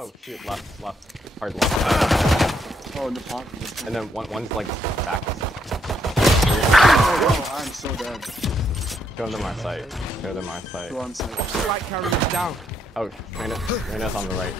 Oh shoot, left, left. Hard left. Oh, in the pocket. And then one, one's like back. Oh, I'm so dead. Show them our site. Show them our site. Go on site. Right carrier is down. Oh, Reyna, Reyna's on the right.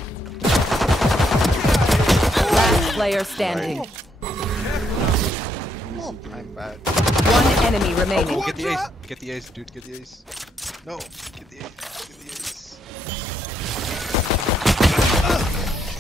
Last player standing. I'm oh, bad. One enemy remaining. Get the ace. Get the ace, dude. Get the ace. No. Get the ace.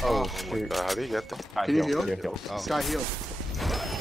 Oh, Oh my god, how do you get them? High Can you heal, heal? heal, heal. Oh. Skye heal.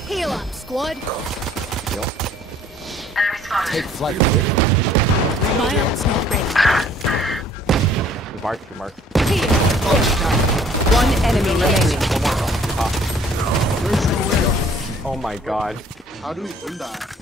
Heal up, squad. Heal. Take flight. My ult's not ready. Good mark, good mark. Here. One enemy remaining. There's. Oh my god. How do we win that?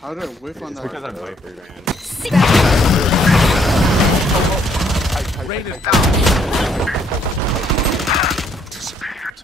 How did I whiff on It's that? because I'm Viper, man. Rain is down.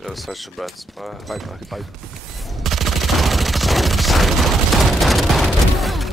It was such a bad spot. Fight, fight, fight.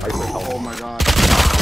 Viper, help. Oh my god.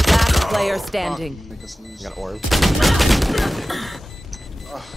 Last player standing. Fuck, Make us lose. You got orb.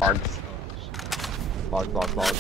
Logs. Log, log, log.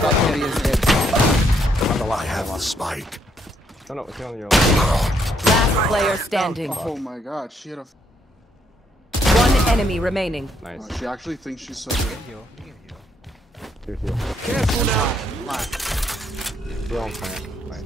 That carrier is dead. On the left, I have on the the spike. No, no, it's on your left. Last player standing. Oh my god, she had a. One enemy remaining. Nice. Oh, she actually thinks she's so good. Heal. You can heal. Dude, heal. Careful now. Heal on plant. Nice.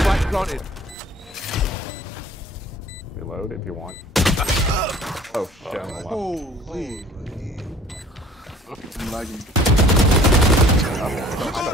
Spike planted. Reload if you want. Oh shit, on the left. Holy. I'm lagging. Oh,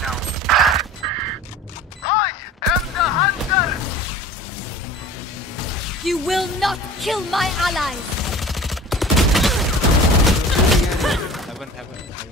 what? You will not kill my allies. Heaven, heaven, heaven.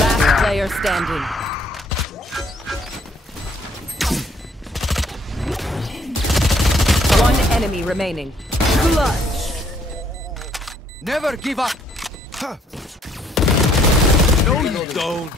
Last player standing. One enemy remaining. Clutch! Never give up. No, you don't.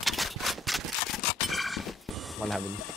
One heaven.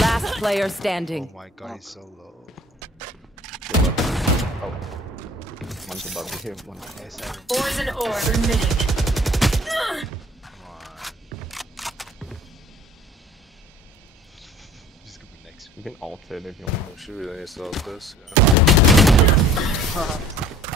Last player Oh standing. my god, he's so low. Oh. One's above you. One. Nice heaven. Ores and ores remitting. Come on. Be next. You can ult it if you want. Oh, she really needs to ult this?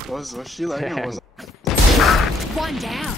Was, was she lagging or was One down.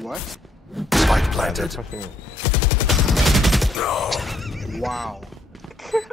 What? Spike planted. pushing. Wow.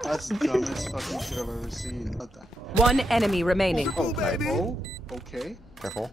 That's the dumbest fucking shit I've ever seen. What the? One enemy remaining. Oh, oh, okay. Careful.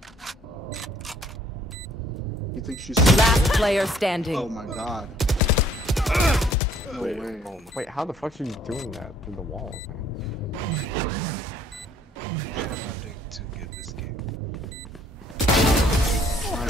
You think she's Last player standing? Oh my god. No Wait, way. oh my- Wait, how the fuck are you doing that through the walls,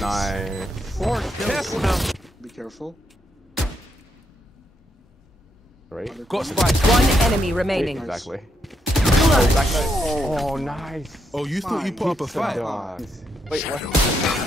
Nice. Four Careful kills. now. Be careful. Right? Got spike. One enemy remaining. Exactly. Oh, backside. Oh, nice. Oh, you thought you put up a fight? job. Wait, what?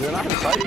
You're not in sight?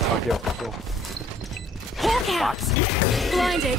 Oh, heal, heal. Hawk out. Blinded.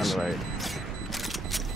On the right.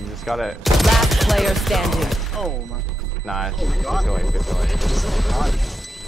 You just gotta. Last player standing. Oh my. Nah, Oh, good God. going, good going.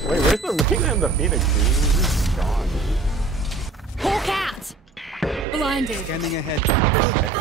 Wait, where's the ring and the phoenix, dude? He's gone. Hawk out. Blinded. Scanning ahead.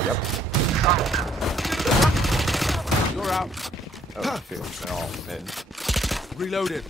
Yep. You're out. Oh, shoot. They're all mid. Reloaded.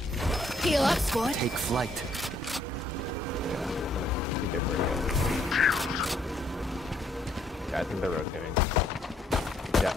Heal up, squad. Take flight. You did pretty good. Yeah, I think they're rotating. Yeah.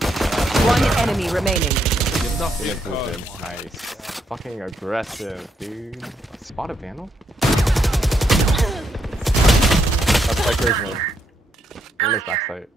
One enemy remaining. You're nothing. Good boosted. Nice. Fucking aggressive, dude. Spot a vandal? That's like there's no. Vandal's backside.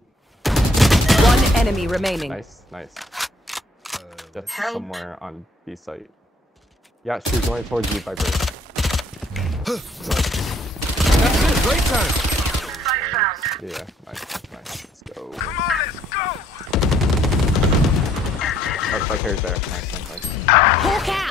One enemy remaining. Nice, nice. Uh, Just somewhere on B site. Yeah, she's going towards you, Viper. That's it. Great time. Yeah, nice, nice. Let's go. Spike there. Nice, nice, nice.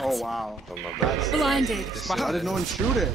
Oh wow. Oh, my. Blinded. How did no one shoot it?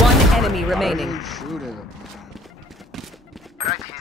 One enemy How remaining. one shoot it?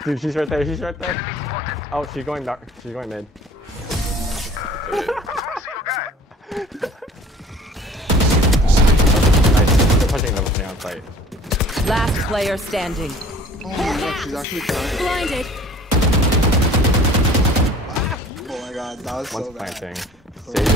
Dude, she's right there. She's right there. Oh, she's going dark. She's going mid. nice. They're pushing them pushing on site. Last player standing. Oh my god, she's actually trying. Blinded. Oh my god, that was One's so bad. planting. Sage.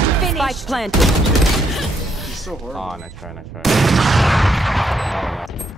Spike Finished. planted. She's so horrible. Oh, nice try, nice try.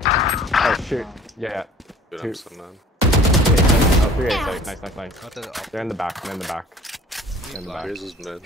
Oh, oh shoot. Yeah. Dude, Two. I'm so mad. Oh, three A Out. site. Nice, nice, nice. Not the up. They're in the back. They're in the back. They're in the back. Raze was mid.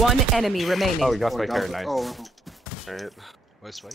One enemy remaining. Oh, we got Oh, spike down- here. Nice. Oh, Right? Where's Spike?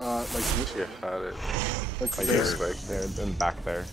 uh, like, this- You had it. like Like there. they're, spike. they're in the back there.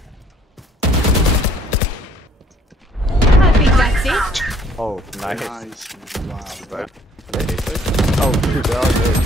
I think that's it. Oh, nice. Nice. Wow. But Are they A site? Oh, dude, they're all good.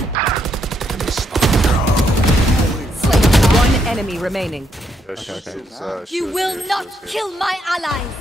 One enemy remaining. yeah, she okay. uh, You was will here, not was kill my allies.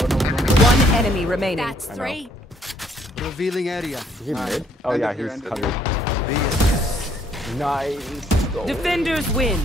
Oh no, no, no. One enemy remaining. That's three. Revealing area. Is he mid? Oh End yeah, he's end it coming. Be it. Nice. Defenders win.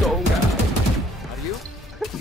Go, guys. Are you?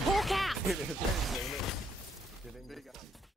Hawk out.